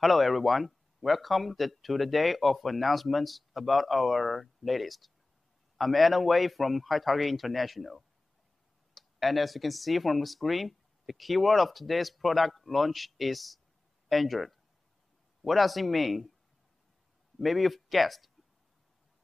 Hello everyone, welcome to the day of announcements about our latest. I'm Adam Wei from Hi-Target International. And as you can see from the screen, the keyword of today's product launch is Android. What does it mean? Maybe you've guessed.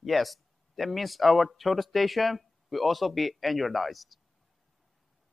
Yes, that means our total station will also be Androidized.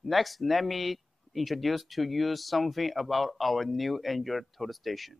Next, let me introduce to you something about our new Android total station.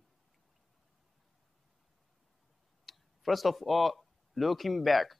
First of all, looking back,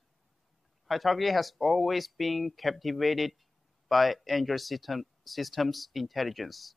Hi-Target has always been captivated by Android system, systems intelligence.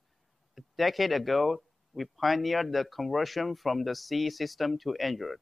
A decade ago, we pioneered the conversion from the C system to Android,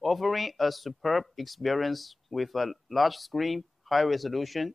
offering a superb experience with a large screen, high resolution,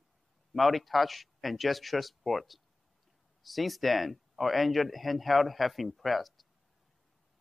multi-touch, and gesture support. Since then, our Android handheld have impressed.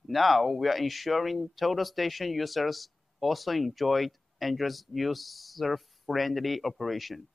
Now we are ensuring total station users also enjoy Android's user-friendly operation.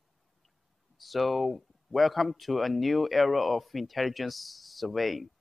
So welcome to a new era of intelligence surveying.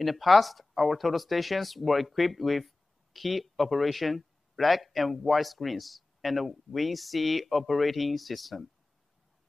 In the past, our total stations were equipped with key operation, black and white screens, and a WinCE operating system.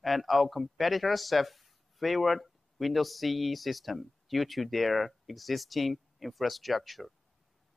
And our competitors have favored Windows CE system due to their existing infrastructure.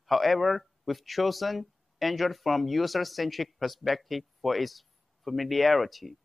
However, we've chosen Android from user-centric perspective for its familiarity,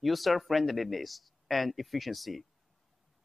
user-friendliness, and efficiency.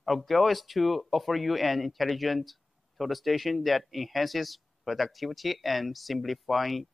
Our goal is to offer you an intelligent total station that enhances productivity and simplifying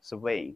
surveying.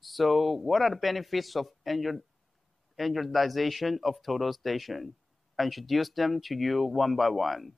So what are the benefits of Android, Androidization of total station? I introduce them to you one by one.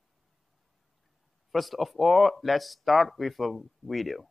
First of all, let's start with a video.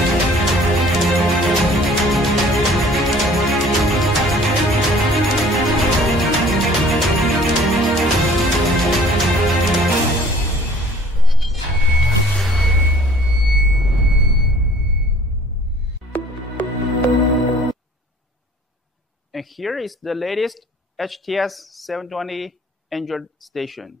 Is the latest HTS 720 Android station.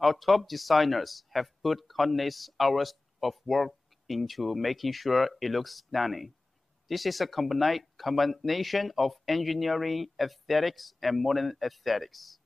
Our top designers have put countless hours of work into making sure it looks stunning. This is a combina combination of engineering, aesthetics, and modern aesthetics.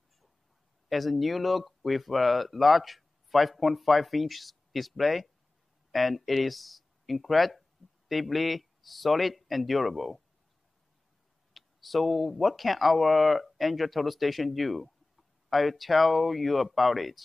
As a new look with a large 5.5 inch display, and it is incredibly solid and durable. So what can our Android Total Station do? I'll tell you about it.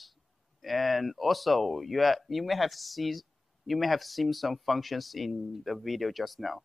And also, you, you may have seen you may have seen some functions in the video just now.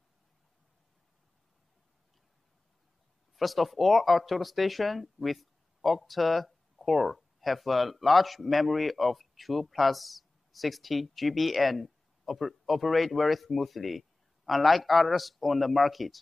First of all, our total station with octa core have a large memory of 2 plus 60 GB and oper operate very smoothly, unlike others on the market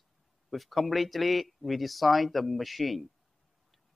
we've completely redesigned the machine,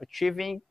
achieving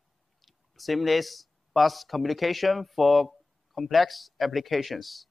seamless bus communication for complex applications.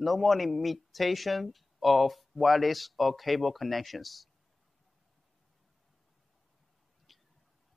No more limitation of wireless or cable connections.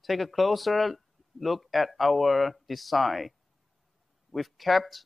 Take a closer look at our design. We've kept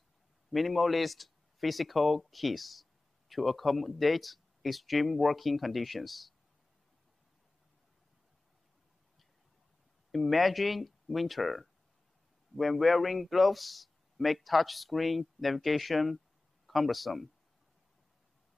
minimalist physical keys to accommodate extreme working conditions. Imagine winter, when wearing gloves make touchscreen navigation cumbersome.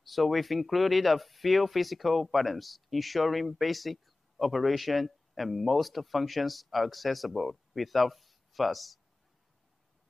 So we've included a few physical buttons, ensuring basic operation and most functions are accessible without fuss.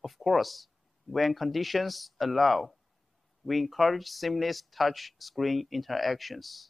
Of course, when conditions allow, we encourage seamless touch screen interactions.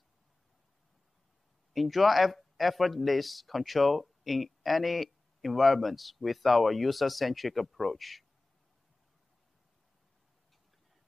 Enjoy effortless control in any environment with our user-centric approach.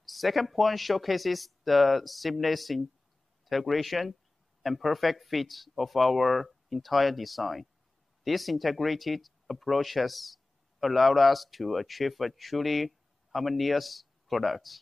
Second point showcases the seamless integration and perfect fit of our entire design. This integrated approach has allowed us to achieve a truly harmonious product.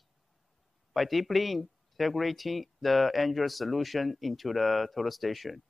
By deeply integrating the Android solution into the total station,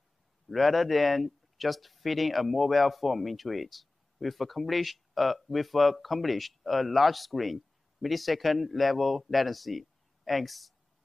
rather than just fitting a mobile phone into it, we've accomplished, uh, we've accomplished a large screen, millisecond level latency, and,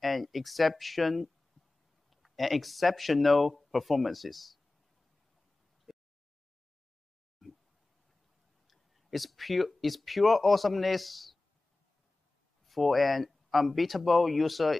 and exception and exceptional performances. It's pure, it's pure awesomeness for an unbeatable user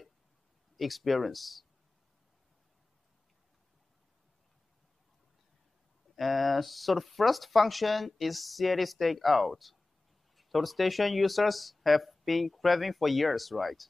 experience. Uh, so the first function is CAD stake out. Total Station users have been craving for years, right?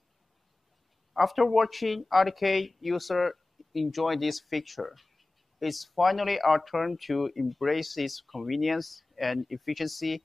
After watching RTK user enjoy this feature, it's finally our turn to embrace its convenience and efficiency.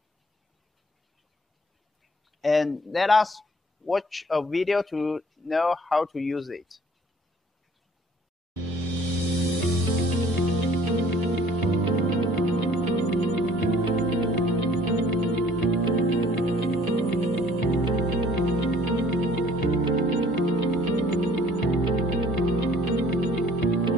And let us watch a video to know how to use it.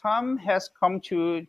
Time has come to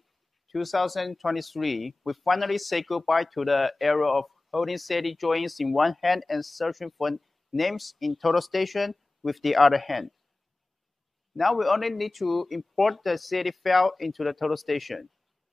2023. We finally say goodbye to the era of holding CAD drawings in one hand and searching for names in Total Station with the other hand. Now we only need to import the CAD file into the Total Station,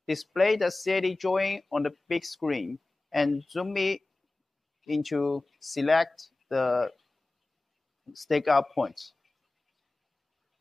display the CAD drawing on the big screen, and zoom it into select the stakeout points.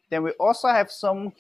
Then we also have some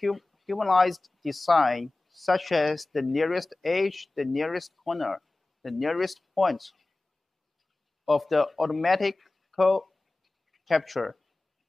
humanized design, such as the nearest edge, the nearest corner, the nearest point of the automatic co capture.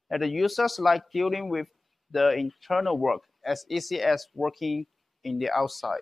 And the users like dealing with the internal work as easy as working in the outside.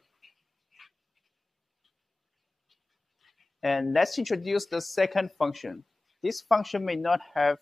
And let's introduce the second function. This function may not have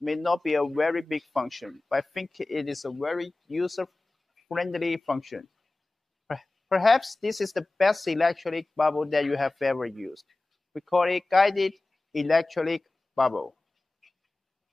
may not be a very big function, but I think it is a very user-friendly function. Perhaps this is the best electronic bubble that you have ever used. We call it guided electronic bubble.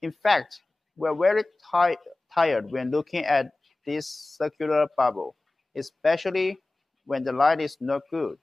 In fact, we're very tired when looking at this circular bubble, especially when the light is not good.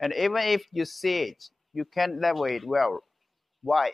And even if you see it, you can't level it well. Why?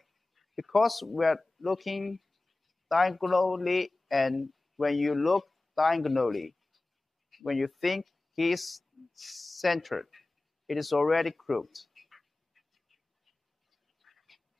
because we're looking diagonally and when you look diagonally, when you think he's centered, it is already crooked.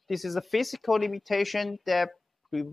This is a physical limitation that pre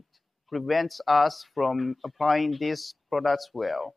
prevents us from applying these products well.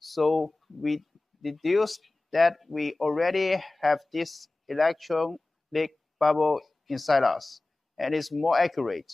So we deduce that we already have this electronic bubble inside us and it's more accurate.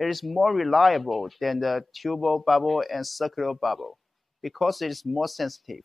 It is more reliable than the tubal bubble and circular bubble because it is more sensitive.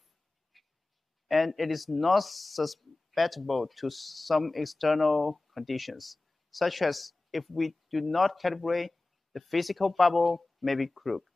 And it is not susceptible to some external conditions, such as if we do not calibrate, the physical bubble may be crooked.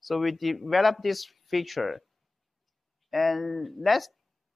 So we developed this feature. And let's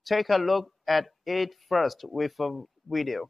take a look at it first with a video.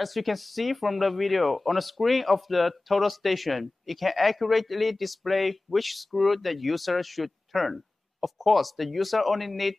As you can see from the video, on the screen of the total station, it can accurately display which screw the user should turn. Of course, the user only needs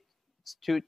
to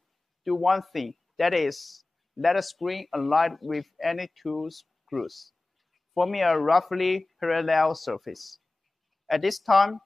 do one thing, that is, let the screen align with any two screws, forming a roughly parallel surface. At this time,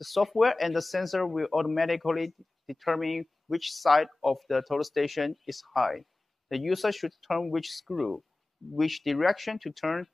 the software and the sensor will automatically determine which side of the total station is high. The user should turn which screw which direction to turn,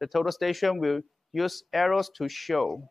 the total station will use arrows to show.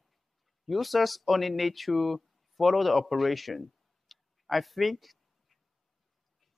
Users only need to follow the operation. I think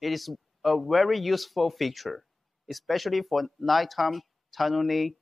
it is a very useful feature, especially for nighttime tunneling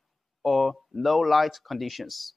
or low light conditions.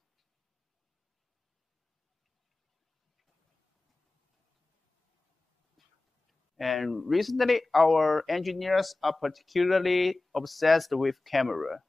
And recently, our engineers are particularly obsessed with camera.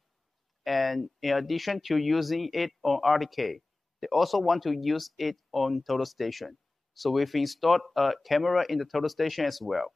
And in addition to using it on RTK, they also want to use it on Total Station. So we've installed a camera in the Total Station as well.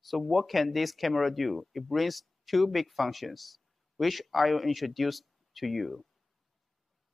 So what can this camera do? It brings two big functions, which I will introduce to you.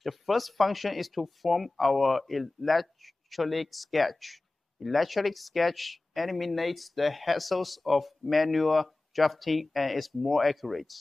The first function is to form our electronic sketch. Electronic sketch eliminates the hassles of manual drafting and is more accurate.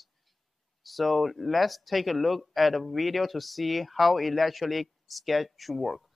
So let's take a look at a video to see how electronic sketch works.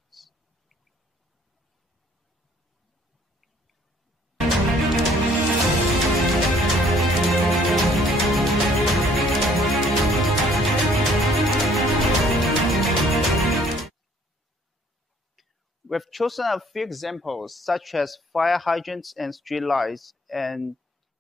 We've chosen a few examples, such as fire hydrants and street lights, and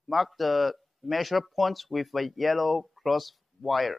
marked the measure points with a yellow cross wire.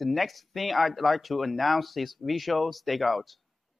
The next thing I'd like to announce is Visual Stakeout.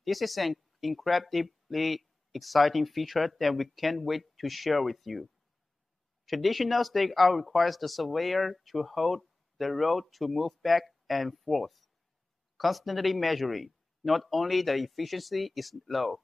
This is an incredibly exciting feature that we can't wait to share with you. Traditional stakeout requires the surveyor to hold the road to move back and forth, constantly measuring. Not only the efficiency is low,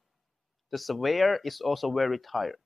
the surveyor is also very tired.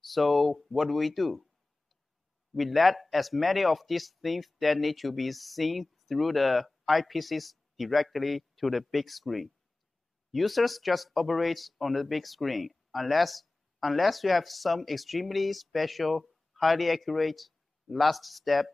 So what do we do? We let as many of these things that need to be seen through the eyepieces directly to the big screen. Users just operate on the big screen unless unless you have some extremely special, highly accurate last step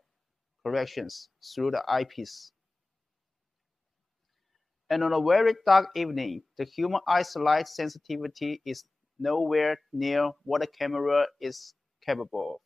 corrections through the eyepiece. And on a very dark evening, the human eye's light sensitivity is nowhere near what a camera is capable of.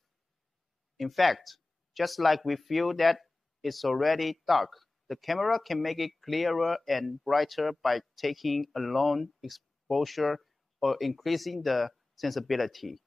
In fact, just like we feel that it's already dark, the camera can make it clearer and brighter by taking a long exposure or increasing the sensibility.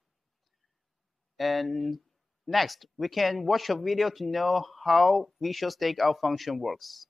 And Next, we can watch a video to know how visual stakeout function works.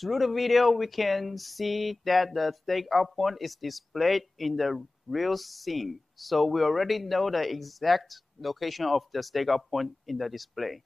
Through the video, we can see that the stakeout point is displayed in the real scene. So we already know the exact location of the stakeout point in the display.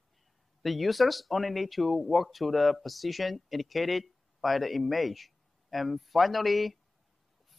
The users only need to walk to the position indicated by the image. And finally,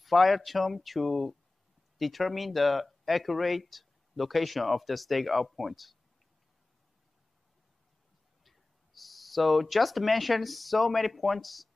fire term to determine the accurate location of the stakeout point. So just to mention so many points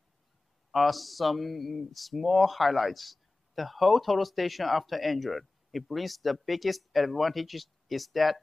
are some small highlights. The whole total station after Android, it brings the biggest advantage is that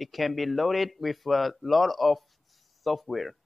it can be loaded with a lot of software.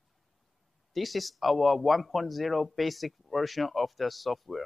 This is our 1.0 basic version of the software.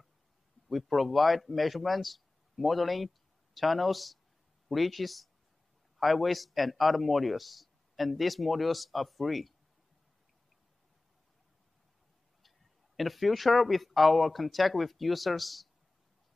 We provide measurements, modeling, tunnels, bridges, highways, and other modules. And these modules are free. In the future, with our contact with users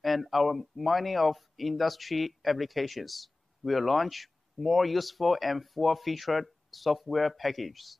and our mining of industry applications, we'll launch more useful and full-featured software packages.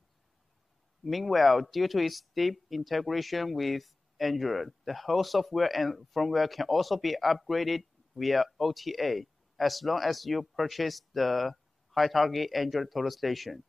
Meanwhile, due to its deep integration with Android, the whole software and firmware can also be upgraded via OTA as long as you purchase the Hi-Target Android total station.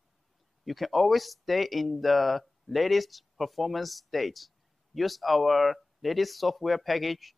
You can always stay in the latest performance state. Use our latest software package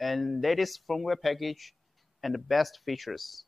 and latest firmware package and the best features.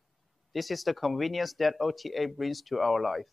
This is the convenience that OTA brings to our life.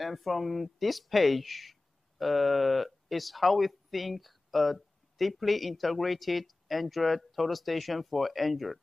And from this page uh, is how we think a deeply integrated Android total station for Android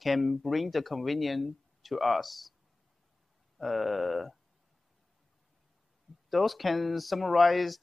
can bring the convenience to us. Uh, those can summarize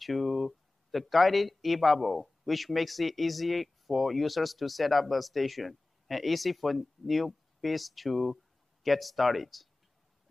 to the guided e-bubble, which makes it easy for users to set up a station and easy for newbies to get started.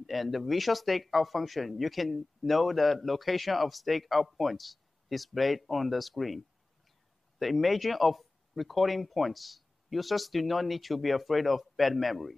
And the visual stake-out function, you can know the location of stake-out points displayed on the screen. The imaging of recording points, users do not need to be afraid of bad memory.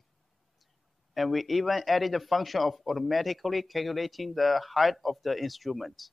And we even added the function of automatically calculating the height of the instrument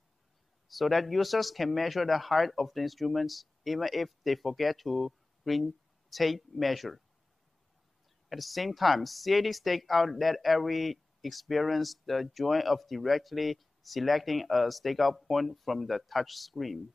so that users can measure the height of the instruments even if they forget to bring tape measure. At the same time, CAD stake out let every experience the joy of directly selecting a stakeout point from the touch screen.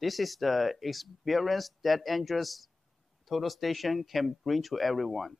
This is the experience that Android's Total Station can bring to everyone.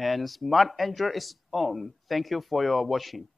And Smart Android is on. Thank you for your watching.